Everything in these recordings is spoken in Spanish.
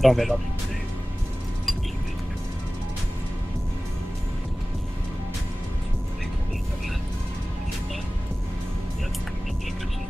¿Dónde, dónde?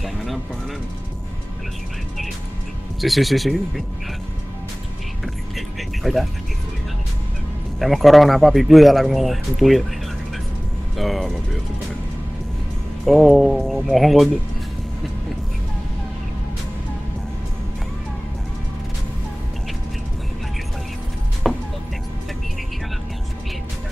Pana, pana. Sí, sí, sí, sí. Ahí está. Tenemos corona, papi, cuídala como tu vida. No, papi, yo estoy con él. Oh, mojón gordo.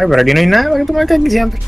Ay, pero aquí no hay nada, ¿para qué tú marcas aquí siempre?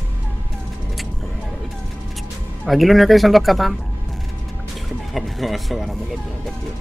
Aquí lo único que hay son dos katanas. Con eso ganamos la última partida.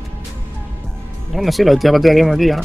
Bueno, sí, la última partida que hemos aquí, ¿no?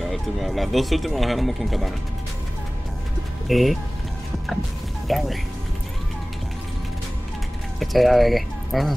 La última, las dos últimas las ganamos con katana. Sí. Llave. ¿Esta llave qué? Ah.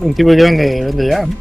Un tipo que vende, vende llave.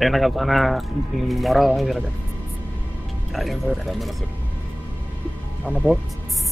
Hay una katana morada ahí de la que. Ahí en febrero. Dame la cero. No, no puedo.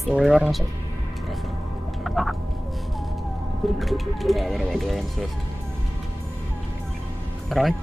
Lo voy a llevar nosotros. Ajá. Ah, bueno, para tú hagas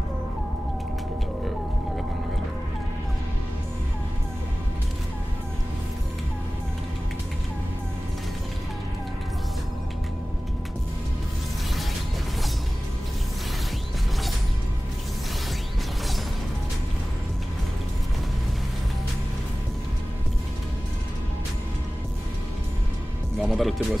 Vamos a matar a los tipos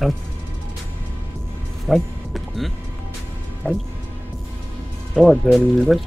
esos. Ahí. ¿Mm? Ahí. Oh, el del.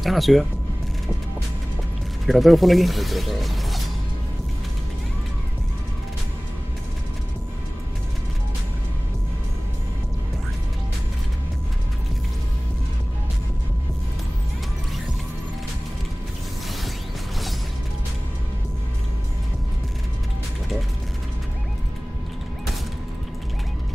Está en la ciudad? Pero tengo full aquí.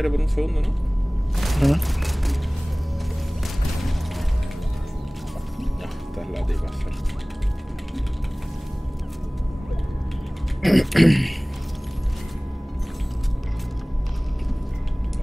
Aire por un segundo, ¿no? Ujú. Ya, esta es la tipa. Fer.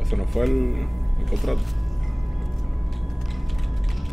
Eso no fue el, el contrato.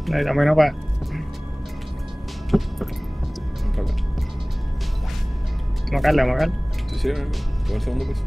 Irnos para. Ven para acá. Vamos a caerle, vamos a caerle. Sí, sí. Por el segundo piso.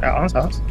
Ya, vamos, vamos.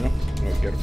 No, no quiero.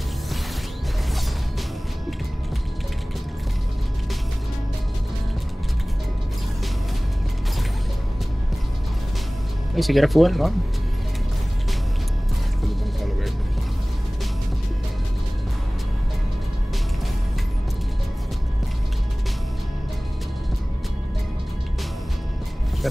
Y si quieres fútbol, ¿no?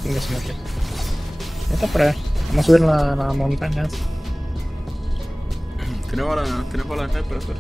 Ya tengo que se me quiere. Esta es por ahí. Vamos a subir la, la montaña. ¿Tienes bala, ¿tienes bala de sniper? Espera.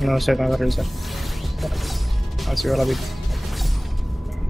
No sé, tengo que revisar. A ver si veo la pica.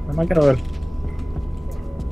No me quiero ver.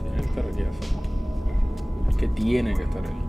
Tiene que estar aquí afuera. Es que tiene que estar ahí.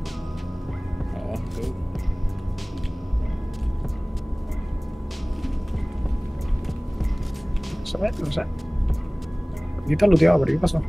Abajo, seguro. sé, no sé. Aquí está looteado, pero ¿qué pasó?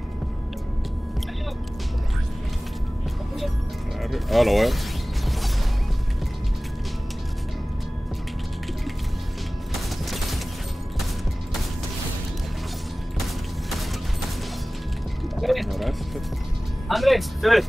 Ah, lo veo. Andrés, ¿sí?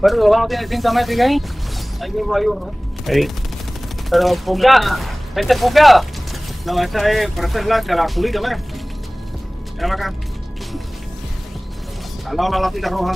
Pero tu no tiene cinta métrica ahí. Ahí mismo hay uno. Ahí. Pero pulgada. ¿Esta es pulgada? No, esta es, pero esta es blanca, la azulita, mira. Acá. Al lado la latita roja.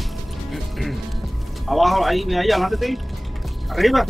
Abajo, ahí, mira, ahí, adelante de ti. Arriba.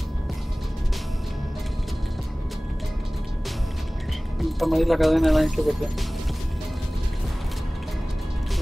Para medir la cadena del ancho que tiene.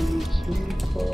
Un cinco.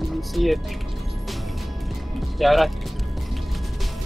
Un siete. Y ahora.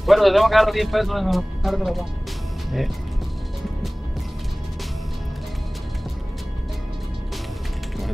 Bueno, te tengo que dar los 10 pesos en la la Eh,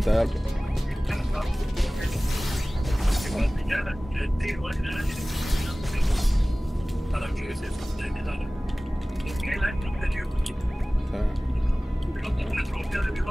De alto.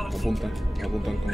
Apuntan, apuntan con.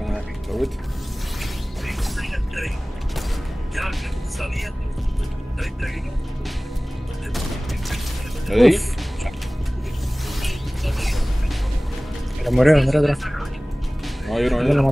Ah, ¿lo viste? ¿Lo Mira, murió, mira atrás. No, hay uno, hay Mira la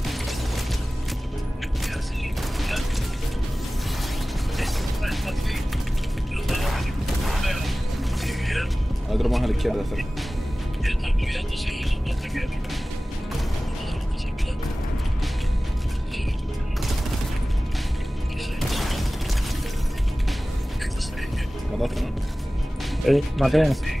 Matéense.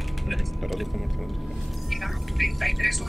Llegaron 33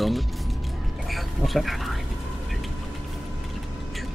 dónde? No sé.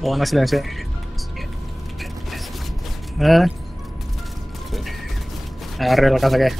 O van a ¿Eh? Sí. Agarré la casa que es.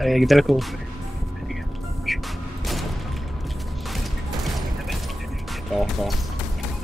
Eh, el.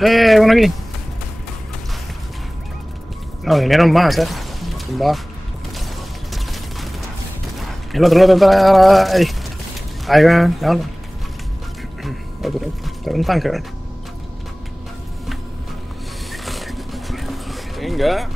Eh, uno aquí. No, vinieron más, eh. Va. El otro, el otro ahí. Ahí va, ya Otro, tengo un tanque. Venga.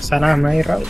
Saname ahí, Raúl.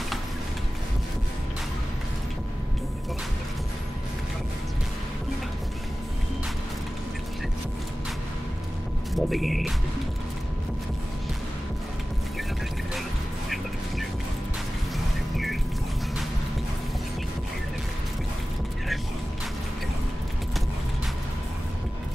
Botiquín.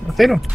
¿Los tiro? Eh,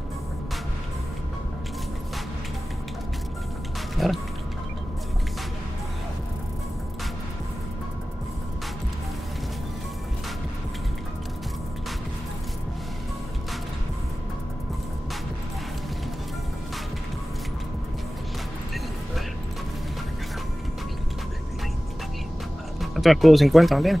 ¿Cuánto es escudo 50, no tienes?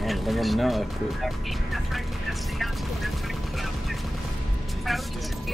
no, no tengo nada de escudo.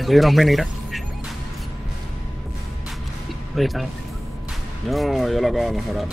Doy unos mini, ¿verdad? Ahí está. No, yo lo acabo de mejorar.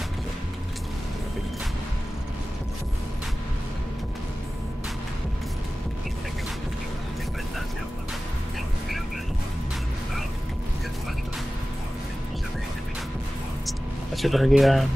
Así por aquí ya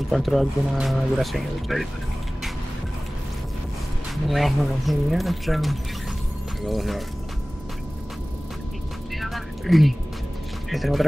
encuentro alguna duración. Vamos a los minions. Tengo. Yo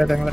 tengo.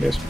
Y eso.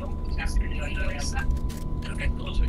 Sua decisão. Já se deu aí essa. Entonces,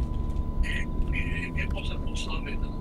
eh, eh, mi esposa no sabe nada.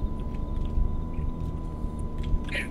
Eh,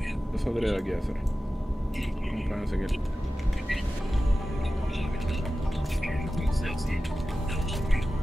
eh, Yo saldría de aquí a hacer. Un plan que.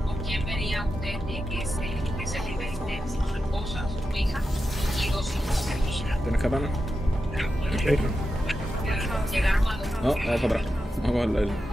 ¿Con quién vería usted de que se, que se vive este, su esposa, su hija y dos hijos? ¿Tienes katana? Los No, vamos para atrás. Vamos a coger la isla.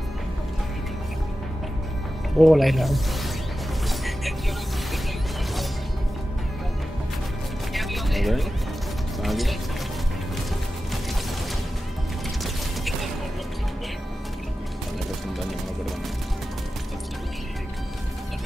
Oh, la isla.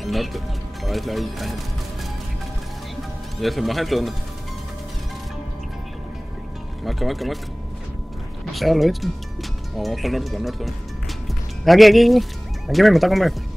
Al norte. La isla ahí hay gente. ¿Y eso es más gente dónde? Marca, marca, marca. O sea, lo he hecho. Vamos para el norte, para el norte. Aquí, aquí, aquí. Aquí mismo, está conmigo.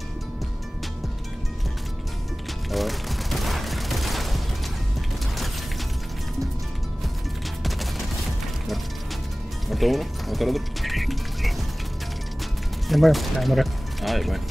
Ya muero. Ya muero. Ay, bueno.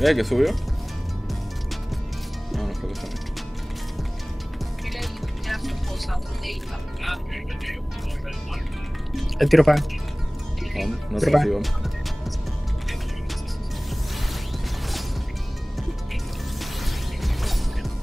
¿Eh? ¿Que subió? No, no fue que subió. El tiro para. No sé Pero va. si vamos.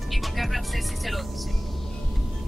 ¿Y por qué francés lo dice?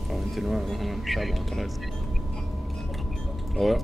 A 29 más o menos. Ya, vamos a. Lo veo.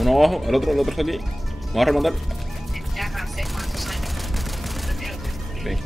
Uno abajo, el otro, el otro está aquí. Vamos a rematar. Ya francés, ¿cuántos años? Sí.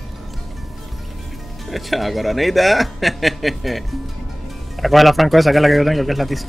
Echa, coronita. Coger la franco esa, que es la que yo tengo, que es la tiza.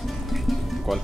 ¿Cuál?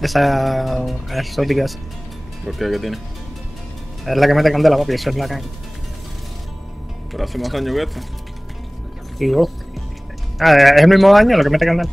Esa exótica esa. ¿Por qué? ¿Qué tiene? Es la que mete candela, papi. Eso es la caña. Pero hace más daño que esto. Y vos. Ah, es el mismo daño lo que mete candela.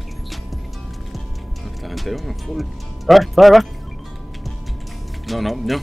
Esta gente es full. Va, va, va. No, no, no.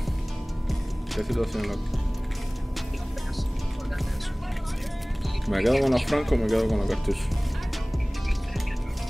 ¿Qué situación, loco? ¿Me quedo con la franco o me quedo con la cartucho?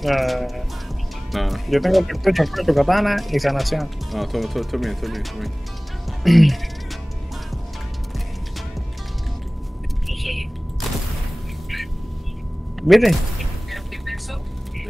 Eh, No, no. yo tengo cartucho, franco, katana y sanación. No, estoy, estoy, estoy bien, estoy bien, estoy bien. ¿Viste? ¿Pero qué pensó? Sí.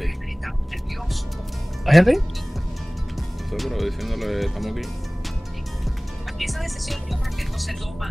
¿Hay gente? No pero diciéndole, estamos aquí. Esa decisión yo creo que no se toma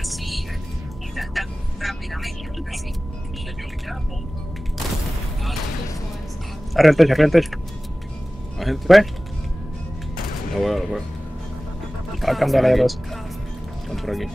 así, tan, tan rápidamente, así. Arriba el techo, arriba el techo. ¿Hay gente? Lo veo, lo veo. a la candela de los. Están por aquí.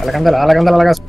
A la candela, a la candela a la casa.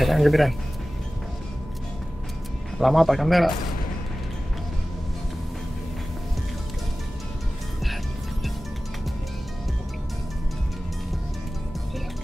Se tienen que tirar. La mata, candela.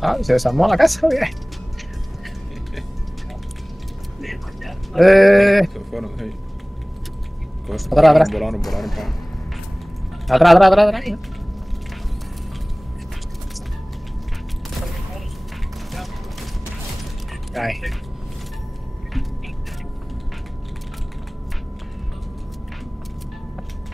Ah, se desarmó la casa, bien. Eh, Se fueron, sí. Coge- Atrás, atrás. Volaron, volaron para. atrás, atrás, atrás, atrás. Ay.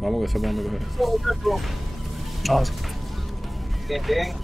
Vamos que sepan dónde coger. Vamos. Bien, bien.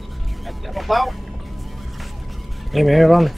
Dime, dime, ¿dónde?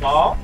No.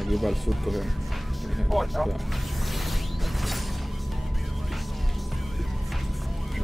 Aquí para el sur cogemos. Oh, no.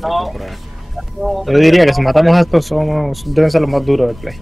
No. Yo diría que si matamos a estos somos, deben ser los más duros del play.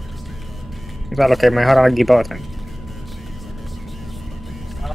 O sea, los que mejor han equipado están. Ah,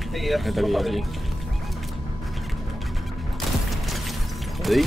sí.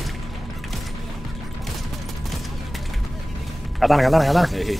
Katana, katana, katana. Ey,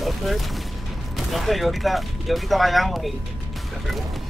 No sé. No sé, yo ahorita, yo ahorita vayamos y te pregunto.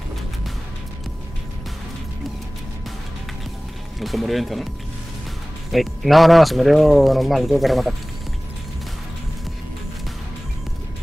no se murió gente, ¿no? Ey, No, no, se murió normal, lo tuve que rematar.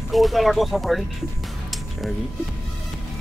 ¿Cómo está la cosa por ahí? ¿Qué hay aquí?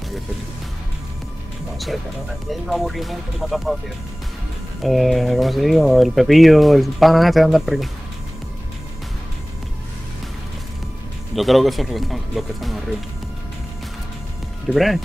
Hay que hacer- No sé, pero... Hay un aburrimiento que me está haciendo. Eh, ¿Cómo se digo? El pepillo, el pana este de andar por aquí. Yo creo que son los que están, los que están arriba. ¿Tú crees?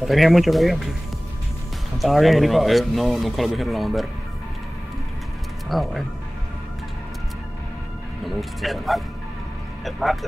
No tenía mucho que ver. No estaba bien No, no, eh, no, nunca lo cogieron la bandera.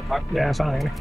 Mar. Ya eso no viene.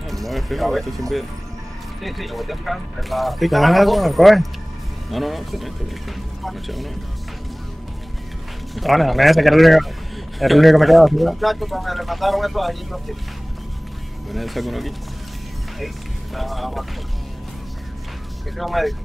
Ah, no me voy a fijar, estoy sin vida. Sí, sí, yo voy temprano. En la... Sí, ¿cómo es eso? Coge. No, no, no, sí, esto, esto. Me eché uno. Bueno, me ese que era el único, era el único que me quedaba. sin duda. Muchachos, cuando me remataron eso allí en los tiempos. Ven a saco uno aquí. Ahí, está abajo. ¿Qué tengo médico?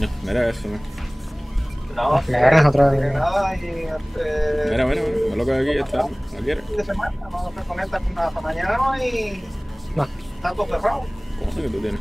No, mira eso, mira. No, Me agarras otra vez. no tiene nada y este. Mira, mira, mira. Me lo que hay aquí está. ¿La quieres? fin de semana, no se conecta con hasta mañana no y No. está todo cerrado. ¿Cómo sé que tú tienes?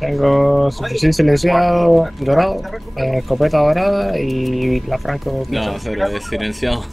Tengo silenciado dorado, eh, escopeta dorada y la franco. No, cero, es silenciado.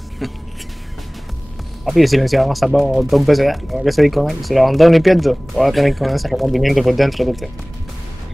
Papi, silenciado me ha salvado dos veces ya. Tengo que seguir con él. Si lo abandono y pierdo, voy a tener con ese remordimiento por dentro de usted.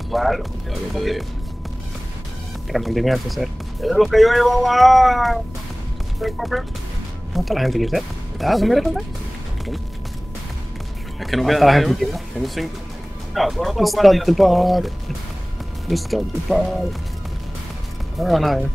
Igual, Lo que te digo. Remordimiento, ser. es lo que yo llevaba. ¿Cómo está la gente aquí, usted? Ah, ¿se mira? Es que no ¿Cómo queda está la nadie. gente aquí? ¿no? Somos cinco. No, no guardas start the party. The party. No veo a nadie.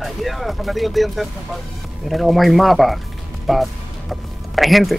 Allí se ha metido el día entero, compadre. Mira cómo hay mapa para para gente.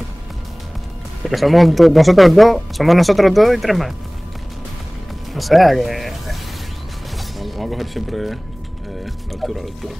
Porque somos nosotros dos, somos nosotros dos y tres más. O sea que. Vamos, vamos a coger siempre eh, la altura, la altura.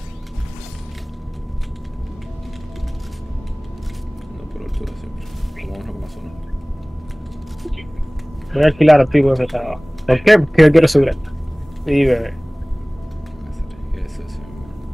No por altura siempre. Vamos a con la zona. Voy a alquilar al tipo ese estaba. ¿Por qué? Porque yo quiero subir esto. Y bebé. ¿Qué es eso?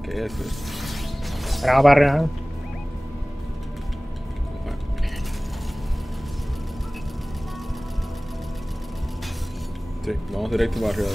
¿Qué es eso? Vamos para arriba. Sí, vamos directo para arriba.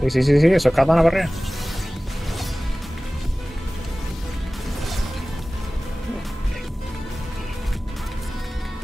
Sí, sí, sí, sí, eso es katana para arriba.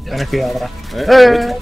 Tienes cuidado atrás. ¿Eh? ¡Eh!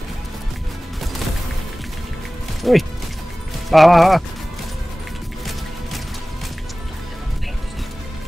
Uy. Va, va, va.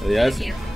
¿Le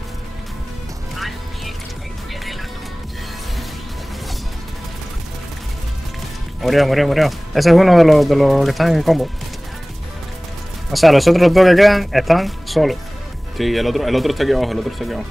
Murió, murió, murió. Ese es uno de los, de los que están en combo. O sea, los otros dos que quedan están solos. Sí, el otro, el otro está aquí abajo, el otro está aquí abajo.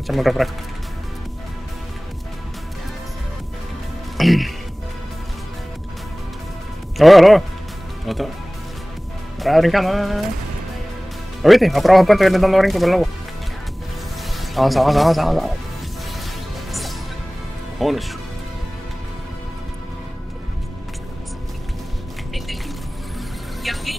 Echame un refresco. Oh, oh, ¿Dónde está? Ahora brincando. eh, eh, eh. ¿Lo viste? No probas el puente que le están dando brinco por el lobo. Avanza, avanza, avanza, avanza.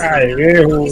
Ay, viejo.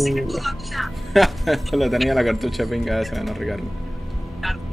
Le tenía la cartucha pinga esa de no Ricardo.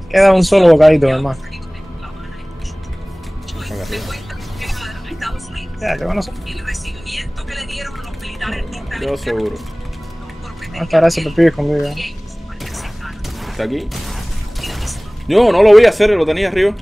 Queda un solo bocadito, hermano. Ya, Yo seguro. Hasta ahora ese pepillo escondido. ya. ¿Está aquí? No, no lo voy a hacer, lo tenía arriba.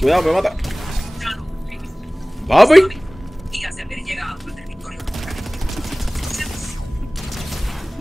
Cuidado, me mata. ¡Papi!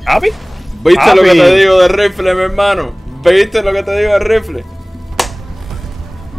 ¿Papi? ¿Viste lo que te digo de rifle, mi hermano? ¿Viste lo que te digo de rifle?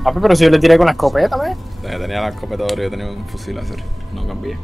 Papi, pero si yo le tiré con la escopeta, ¿ves? Tenía la escopeta y yo tenía un fusil láser. No cambié.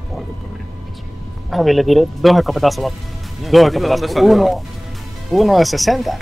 Papi, le tiré dos escopetazos, papi. Dos ¿ese tipo de dónde escopetazos. Uno, uno de 60